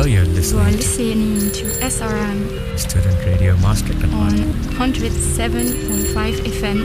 Hello, you're You are listening listening to SRM Student Radio Maastricht on 107.5 FM.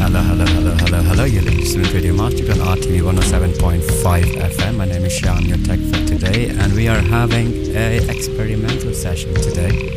Hello, hello, hello, hello, hello. You're listening to Student Radio Maastricht on RTV 107.5 FM. My name is Shyam, your tech for today, and we are having a experimental session today.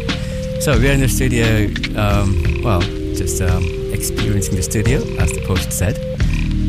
So we are in the studio, um, well, just um, experiencing the studio, as the post said.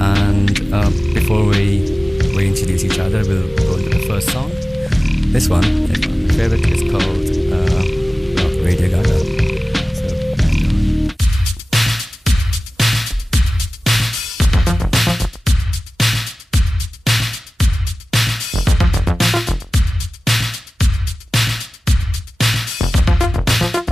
And um, before we we introduce each other, we'll go into the first song. This one, my favorite, is called uh, Radio Gaga.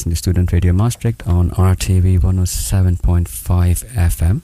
Listening to Student Radio Maastricht on RTV 107.5 FM.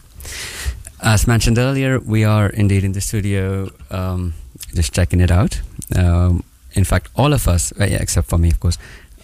As mentioned earlier, we are indeed in the studio um, just checking it out. Um, in fact, all of us, uh, except for me, of course,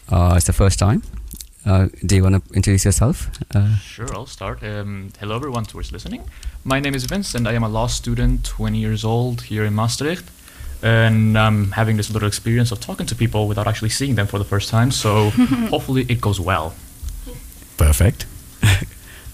uh, it's the first time. Uh, do you want to introduce yourself? Uh, Sure, I'll start. Um, hello, everyone who is listening. My name is Vincent. And I am a law student, 20 years old, here in Maastricht. And I'm having this little experience of talking to people without actually seeing them for the first time. So hopefully it goes well. perfect.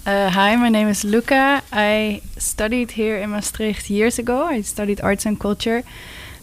Uh, hi, my name is Luca. I studied here in Maastricht years ago. I studied arts and culture.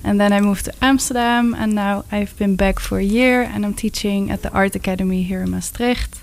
And then I moved to Amsterdam. And now I've been back for a year and I'm teaching at the Art Academy here in Maastricht.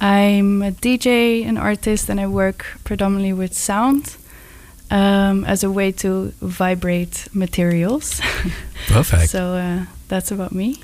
I'm a DJ, an artist, and I work predominantly with sound um, as a way to vibrate materials. Perfect. so uh, that's about me.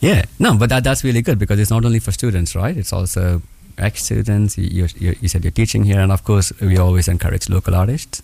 Yeah, no, but that, that's really good because it's not only for students, right? It's also ex students. You, you, you said you're teaching here, and of course, we always encourage local artists.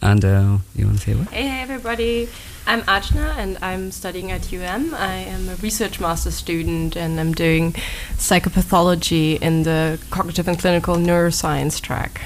And uh, you want to say what? Hey, hey everybody, I'm Ajna and I'm studying at UM. I am a research master student and I'm doing psychopathology in the cognitive and clinical neuroscience track.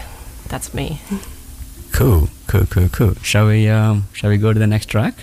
That's me. Cool, cool, cool, cool. Shall we, um, shall we go to the next track?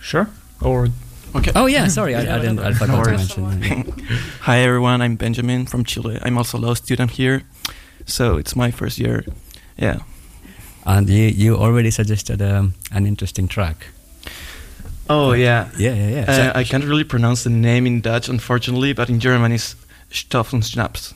Sure. Or Okay. Oh yeah, sorry, I, I didn't. I forgot to mention. Hi everyone, I'm Benjamin from Chile. I'm also a law student here, so it's my first year. Yeah. And you, you already suggested um, an interesting track. Oh yeah. Yeah, yeah, yeah. Uh, So- I can't really pronounce the name in Dutch, unfortunately, but in German it's Stoff und Schnaps.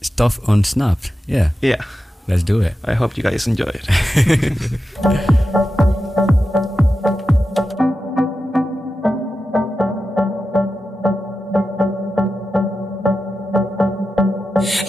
Stuff on Snapped. Yeah, Yeah. Let's do it. I hope you guys enjoy it.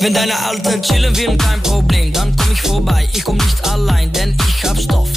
Wenn deine Alte chillen will, kein Problem, dann komm ich vorbei. Ich komm nicht allein, denn ich hab Stoff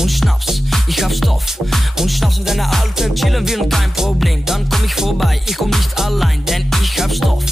und Schnaps. Ich hab Stoff und Schnaps. Wenn deine Alte chillen will, kein Problem, dann komm ich vorbei. Ich komm nicht allein, denn ich hab Stoff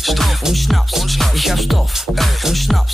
und Schnaps. Ich hab Stoff und Schnaps.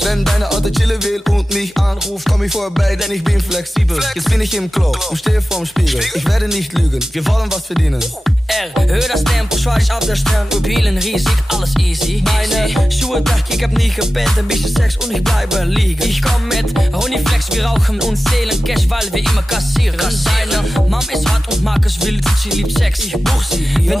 Wenn deine Alte chillen will und mich anruft, komm ich vorbei, denn ich bin flexibel. Jetzt bin ich im Klo und stehe vorm Spiegel. Ich werde nicht lügen, wir wollen was verdienen. Erhöhe das Tempo, schweiß auf der Stirn. Pupillen riesig, alles easy. Meine Schuhe dacht, ich hab nie gepennt. Ein bisschen Sex und ich bleibe liegen. Ich komm mit Honeyflex, wir rauchen und zählen Cash, weil wir immer kassieren. Deine Mom ist hart und mag es wild, sie liebt Sex, ich buch sie. Wenn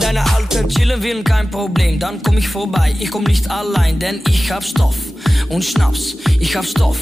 deine Alte chillen will, kein Problem, dann komm ich vorbei. Ich komm nicht allein, denn ich hab Stoff und Schnaps. Ich hab Stoff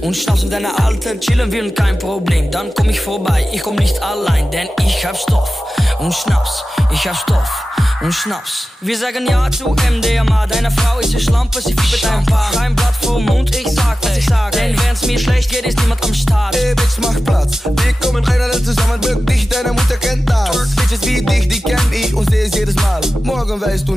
und Schnaps. Wenn deine Alte chillen will, kein Problem, dann komm ich vorbei. Ich komm nicht allein, denn ich hab Stoff und Schnaps. Ich hab Stoff und Schnaps. Wir sagen ja zu MDMA. Deine Frau ist eine Schlampe, sie fiebert ein paar. Kein Blatt vor Mund, ich sag, was ich sag. Denn wenn's mir schlecht geht, ist niemand am Start. Ey, Bitch, mach Platz. Wir kommen rein alle zusammen, bück dich, deine Mutter kennt das. Bitches wie dich, die kenn ich und seh es jedes Mal. Morgen weißt du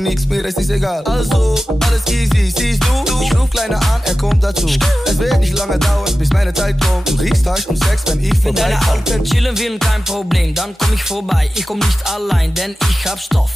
nichts, mir ist es egal. Also, alles easy, siehst du? Ich ruf Kleiner an, er kommt dazu. Es wird nicht lange dauern, bis meine Zeit kommt. Du riechst Hasch und Sex, wenn ich Wenn deine vorbeikomme. Alte chillen will, kein Problem, dann komm ich vorbei. Ich komm nicht allein, denn ich hab Stoff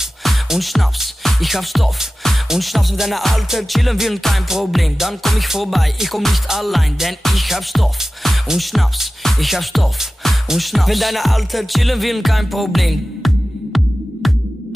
und Schnaps. Ich hab Stoff und Schnaps. Wenn deine Alte chillen will, kein Problem, dann komm ich vorbei. Ich komm nicht allein, denn ich hab Stoff und Schnaps. Ich hab Stoff und Schnaps. Wenn deine Alte chillen will, kein Problem.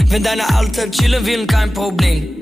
Wenn deine Alte chillen will, kein Problem.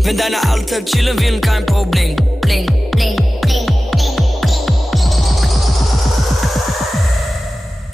Wenn deine Alte chillen will, kein Problem. Bling, bling, bling.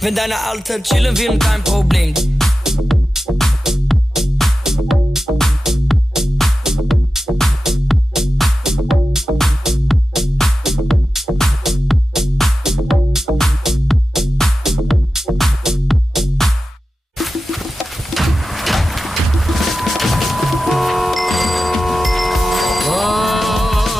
Wenn deine Alte chillen will, kein Problem.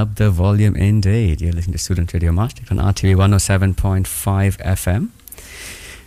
Up the volume indeed. You're listening to Student Radio Maastricht on RTV 107.5 FM.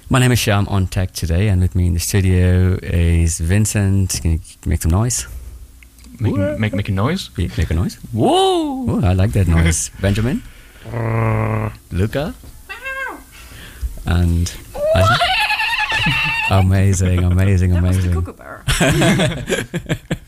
My name is Shyam on tech today, and with me in the studio is Vincent. Can you make some noise? making, make, a noise. Be- Make a noise. Whoa! Oh, I like that noise. Benjamin? Luca? And. amazing, amazing, amazing.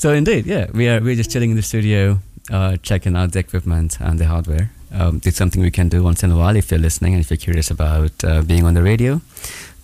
So indeed, yeah, we are we're just chilling in the studio, uh, checking out the equipment and the hardware, um, it's something we can do once in a while if you're listening and if you're curious about uh, being on the radio.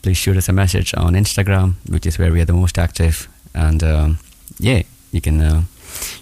Please shoot us a message on Instagram, which is where we are the most active. And um, yeah, you can uh,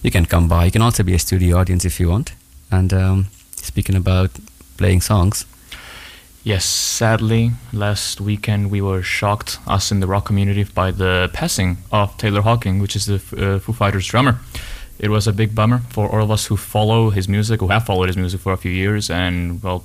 you can come by. You can also be a studio audience if you want. And um, speaking about playing songs, Yes, sadly, last weekend we were shocked, us in the rock community, by the passing of Taylor Hawkins, which is the uh, Foo Fighters drummer. It was a big bummer for all of us who follow his music, who have followed his music for a few years, and well,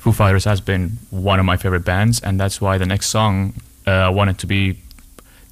Foo Fighters has been one of my favorite bands, and that's why the next song uh, I wanted to be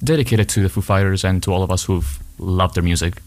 dedicated to the Foo Fighters and to all of us who've loved their music.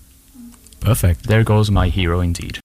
perfect. There goes my hero indeed.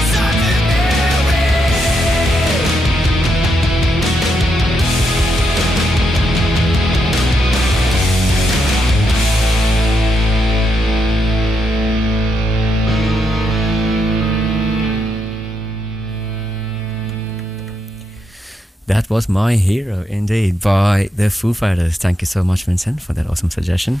Was My Hero, indeed, by the Foo Fighters. Thank you so much, Vincent, for that awesome suggestion.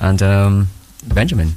And um, Benjamin,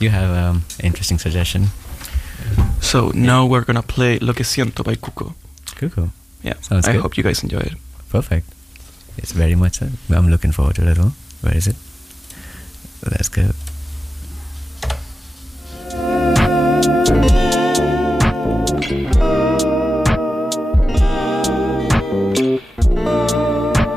you have um, an interesting suggestion. So now we're gonna play Lo que siento by Cuco. Cuckoo. Yeah, Sounds I good. hope you guys enjoy it. Perfect. It's very much so. I'm looking forward to it as well. Where is it? Let's go.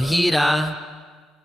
Mundo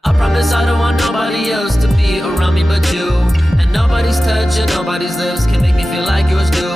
I promise I don't want nobody else to be around me but you. And nobody's touch and nobody's lips can make me feel like yours do.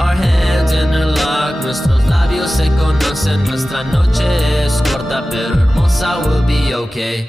Our hands interlock, nuestros labios se conocen Nuestra noche es corta pero hermosa, we'll be okay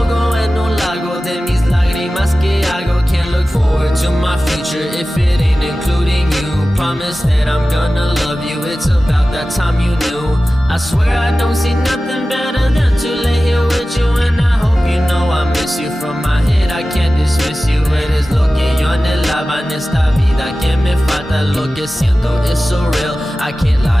swear I don't see nothing better than to lay here with you. And I hope you know I miss you. From my head, I can't dismiss you. Eres lo que yo anhelaba en esta vida. Que me falta lo que siento. It's so real. I can't lie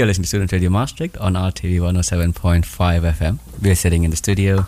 You're listening to Student Radio Maastricht on RTV 107.5 FM. We're sitting in the studio.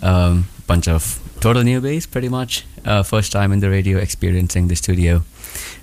Um, bunch of total newbies, pretty much. Uh, first time in the radio, experiencing the studio,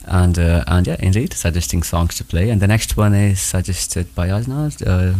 and uh, and yeah, indeed, suggesting songs to play. And the next one is suggested by Ajna. Uh,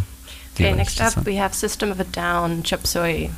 Okay, next up we have System of a Down, Chop Suey.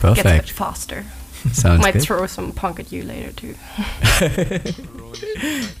So Gets a bit faster. Sounds Might good. throw some punk at you later too.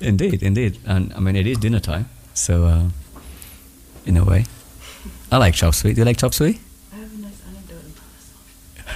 indeed, indeed, and I mean it is dinner time, so uh, in a way. I like chop suey. Do you like chop suey? I have a nice anecdote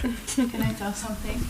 about this. Can I tell something?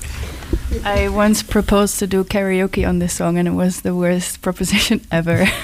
I once proposed to do karaoke on this song, and it was the worst proposition ever.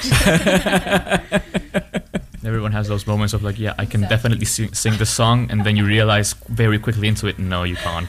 Everyone has those moments of like, yeah, I can definitely sing, sing song, and then you realize very quickly into it, no, you can't.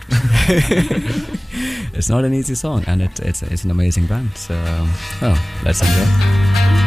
it's not an easy song, and it, it's it's an amazing band. So, well, let's enjoy.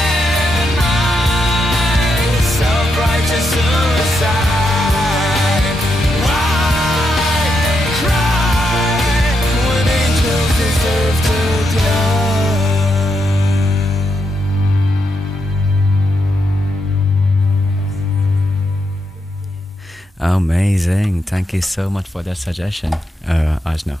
Thank you so much for that suggestion, uh, Ajna.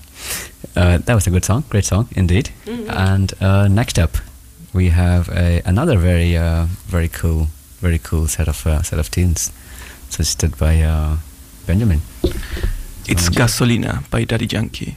Uh, that was a good song, great song indeed. Mm-hmm. And uh, next up, we have a, another very, uh, very cool, very cool set of uh, set of tunes, suggested by uh, Benjamin. It's um, Gasolina by Daddy Yankee.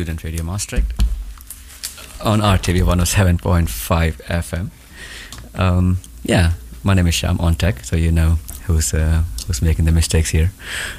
Student Radio Maastricht on RTV 107.5 FM. Um, yeah, my name is Shyam on Tech, so you know who's uh, who's making the mistakes here.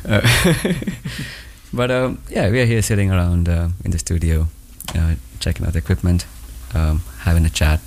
Uh, but um, yeah, we are here sitting around uh, in the studio, uh, checking out the equipment, um, having a chat,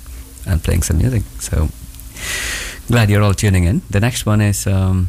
and playing some music. So glad you're all tuning in. The next one is um,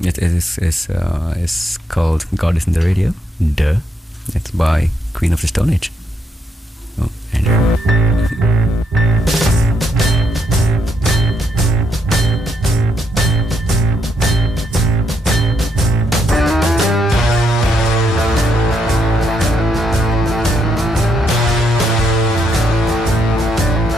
it is is uh, is called God is in the Radio. Duh. It's by Queen of the Stone Age. Oh, and.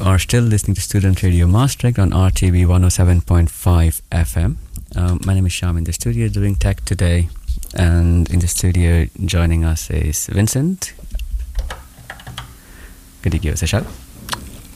are still listening to Student Radio Maastricht on RTV 107.5 FM. Um, my name is Shyam in the studio doing tech today, and in the studio joining us is Vincent. Could you give us a shout?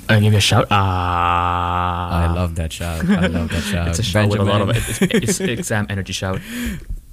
I give you a shout. Ah, I love that shout. I love that shout. It's a shout with a lot of it. it's, it's exam energy shout.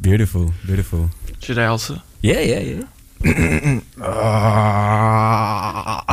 Beautiful, beautiful. Should I also? Yeah, yeah, yeah. Ah,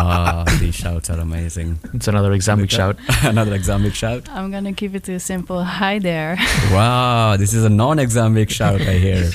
these shouts are amazing. It's another examic shout. Another examic shout. I'm gonna keep it to a simple hi there. Wow, this is a non examic shout I hear.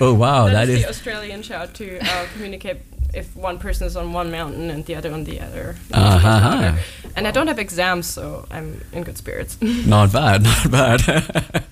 Oh wow, that That is is the Australian shout to uh, communicate if one person is on one mountain and the other on the other. Uh-huh. And I don't have exams, so I'm in good spirits. not bad, not bad.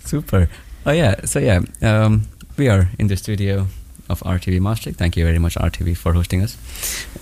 Super. Oh yeah, so yeah, um, we are in the studio of RTV Maastricht. Thank you very much, RTV, for hosting us.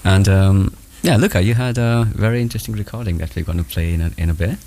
And um, yeah, Luca, you had a very interesting recording that we're going to play in a, in a bit.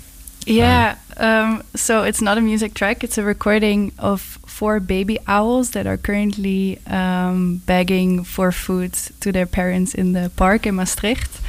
Yeah, um, so it's not a music track, it's a recording of four baby owls that are currently um, begging for food to their parents in the park in Maastricht.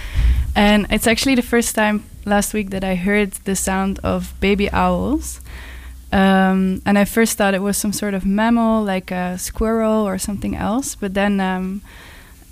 And it's actually the first time last week that I heard the sound of baby owls. Um, and I first thought it was some sort of mammal, like a squirrel or something else. But then um,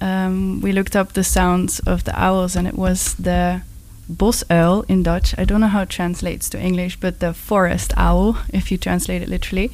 um, we looked up the sounds of the owls, and it was the bosuil in Dutch. I don't know how it translates to English, but the forest owl, if you translate it literally.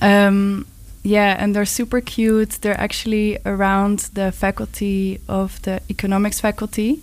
Um, yeah, and they're super cute. They're actually around the faculty of the economics faculty.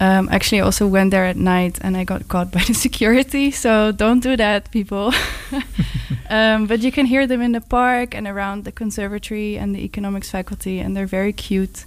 Um, actually, also went there at night and I got caught by the security. So don't do that, people. um, but you can hear them in the park and around the conservatory and the economics faculty, and they're very cute.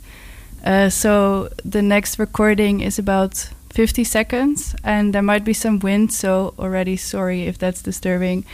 Uh, so the next recording is about 50 seconds, and there might be some wind. So already sorry if that's disturbing.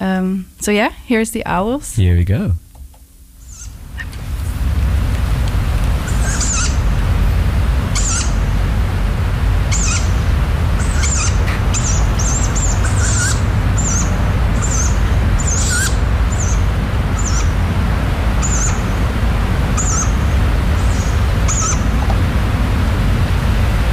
Um, so yeah, here's the owls. Here we go.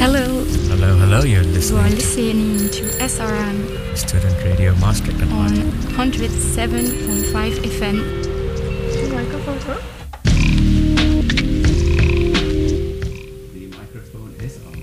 Hello, Hello, hello, you're you are listening listening to Student Radio Maastricht. and on 107.5 FM. The microphone is on.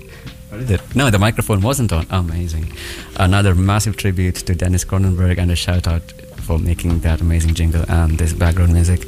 What is it? No, the microphone wasn't on. Amazing. Another massive tribute to Dennis Cronenberg and a shout out for making that amazing jingle and this background music.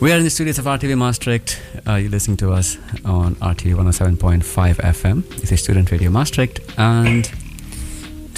We are in the studios of RTV Maastricht. Uh, you're listening to us on RTV 107.5 FM. It's a Student Radio Maastricht. And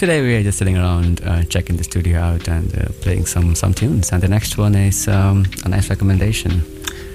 today we are just sitting around uh, checking the studio out and uh, playing some, some tunes. And the next one is um, a nice recommendation.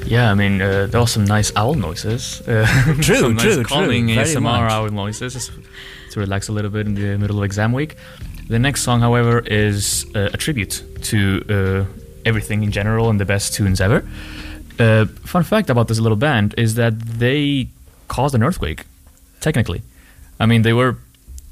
Yeah, I mean, uh, there are some nice owl noises. Uh, True, some true, nice true, calming very ASMR much. owl noises to relax a little bit in the middle of exam week. The next song, however, is uh, a tribute to uh, everything in general and the best tunes ever. Uh, fun fact about this little band is that they caused an earthquake, technically. I mean, they were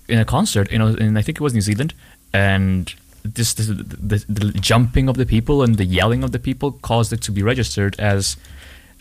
in a concert, you know, in I think it was New Zealand, and this, this the, the jumping of the people and the yelling of the people caused it to be registered as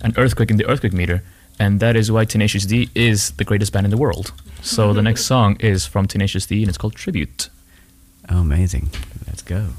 an earthquake in the earthquake meter, and that is why Tenacious D is the greatest band in the world. So the next song is from Tenacious D, and it's called Tribute. Oh, amazing. Let's go.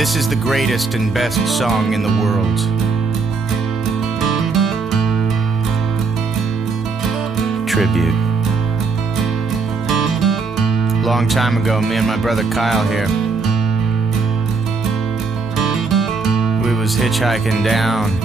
This is the greatest and best song in the world. Tribute. long time ago, me and my brother Kyle here. We was hitchhiking down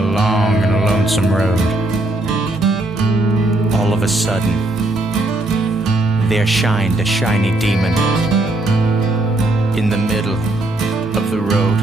a long and lonesome road. All of a sudden, there shined a shiny demon in the middle of the road.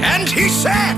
And he said,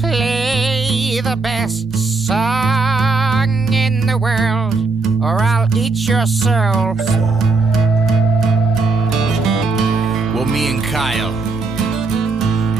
Play the best song in the world, or I'll eat your soul. Well, me and Kyle,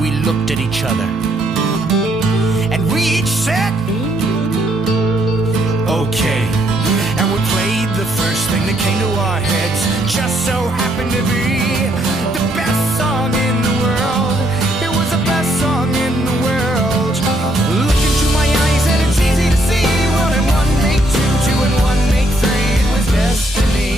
we looked at each other. And we each said, okay. And we played the first thing that came to our heads. Just so happened to be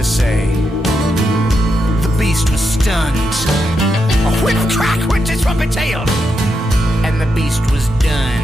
to say, the beast was stunned. A whip crack went his trumpet tail, and the beast was done.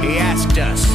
He asked us,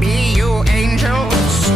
Be you angels?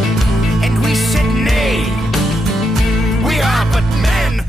And we said, Nay. We are but men.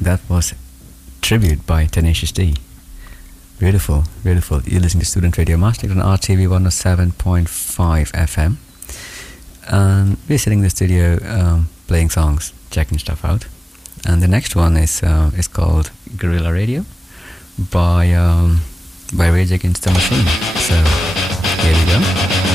That was Tribute by Tenacious D. Beautiful, beautiful. You're listening to Student Radio Maastricht on RTV 107.5 FM. And we're sitting in the studio um, playing songs, checking stuff out. And the next one is uh, is called Guerrilla Radio by um, by Rage Against the Machine. So here we go.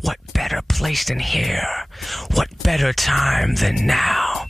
What better place than here? What better time than now?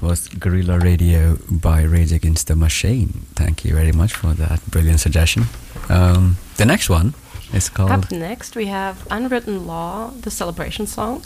That was Guerrilla Radio by Rage Against the Machine. Thank you very much for that brilliant suggestion. Um, the next one is called. Up next, we have Unwritten Law, the celebration song.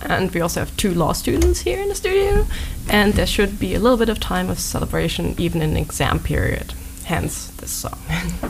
And we also have two law students here in the studio. And there should be a little bit of time of celebration, even in exam period. Hence, this song.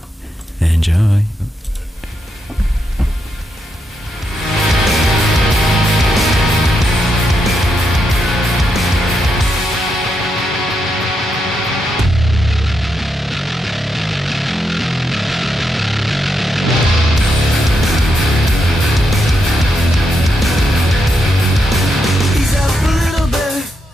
Enjoy.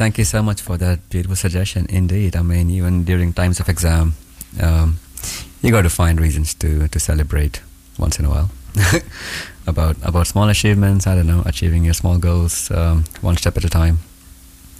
Thank you so much for that beautiful suggestion. Indeed. I mean, even during times of exam, um, you got to find reasons to, to celebrate once in a while. about about small achievements, I don't know, achieving your small goals um, one step at a time,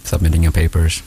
submitting your papers.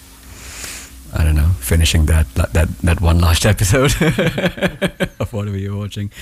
I don't know, finishing that that that, one last episode of whatever you're watching.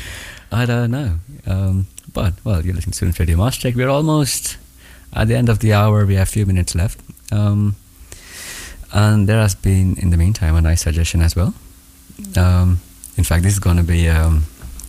I don't know. Um, but well, you're listening to Student Radio Maastricht. We're almost at the end of the hour. We have a few minutes left. Um, And there has been, in the meantime, a nice suggestion as well. Um, in fact, this is going to be um,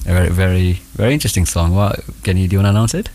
a very, very, very interesting song. What, can you do you want to announce it?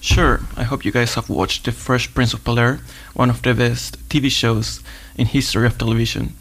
Sure, I hope you guys have watched The Fresh Prince of Bel Air, one of the best TV shows in history of television.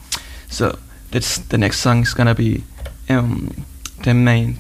So that's the next song is gonna be um, the main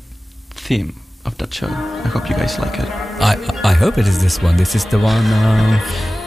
theme of that show. I hope you guys like it. I I hope it is this one. This is the one. Uh...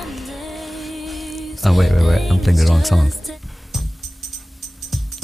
Oh wait, wait, wait! I'm playing the wrong song.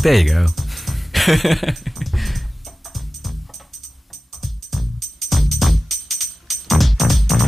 There you go.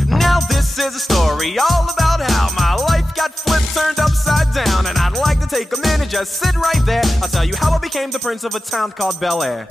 Now this is a story all about how my life got flipped, turned upside down, and I'd like to take a minute, just sit right there. I'll tell you how I became the prince of a town called Bel Air.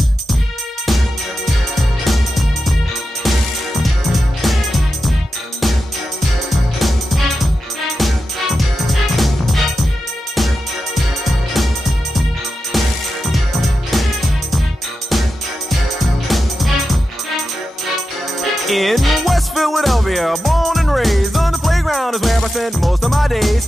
In West Philadelphia, born and raised on the playground is where I spent most of my days.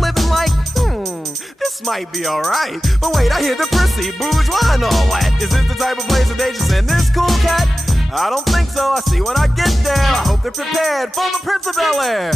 living like? Hmm, this might be alright. But wait, I hear the prissy, bourgeois, and all that. Is this the type of place that they just send this cool cat? I don't think so. I see when I get there. I hope they're prepared for the Prince of Bel Air.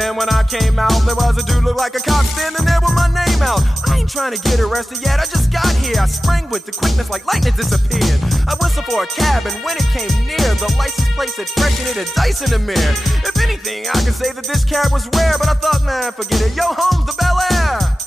And when I came out, there was a dude look like a cop standing there with my name out. I ain't trying to get arrested yet, I just got here. I sprang with the quickness like lightning disappeared. I whistled for a cab, and when it came near, the license plate said fresh and it had dice in the mirror. If anything, I could say that this cab was rare, but I thought, man, forget it. Yo, home's the Bel Air.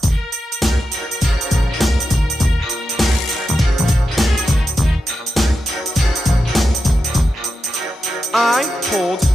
I pulled